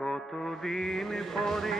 কতদিন পরে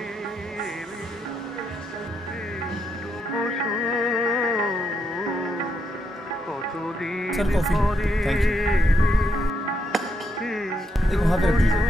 একটু বসো কতদিন Sir, coffee. পরে Thank you. एक वहाँ पे रख दीजिए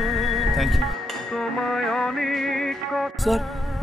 थैंक यू তোমায় অনেক কথা सर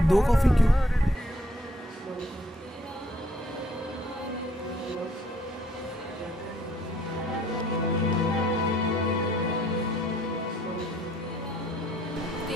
दो कॉफ़ी क्यों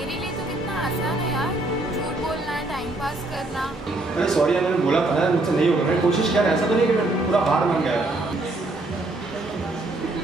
तेरे लिए तो कितना आसान है यार। झूठ बोलना है टाइम पास करना। अरे सॉरी यार मैंने बोला था मुझसे नहीं होगा। मैंने कोशिश किया ऐसा तो नहीं कि मैं पूरा हार मान गया।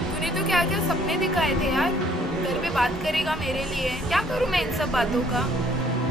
तूने तो क्या क्या सपने दिखाए थे यार। घर पे बात करेगा मेरे लिए। क्या करूँ मैं इन सब बातों का?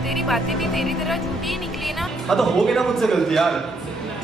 तेरी बातें भी तेरी तरह झूठी ही निकली ना। हाँ तो हो गई ना मुझसे गलती यार।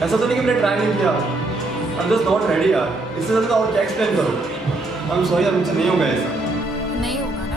ऐसा तो नहीं कि मैंने ट्राई नहीं किया। I am just not ready यार। इससे ज़्यादा और क्या एक्सप्लेन करो? आई एम सॉरी यार मुझसे नहीं होगा ऐसा। नहीं होगा।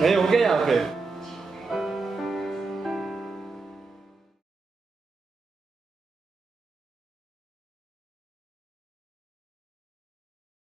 네, 내 요게 앞에.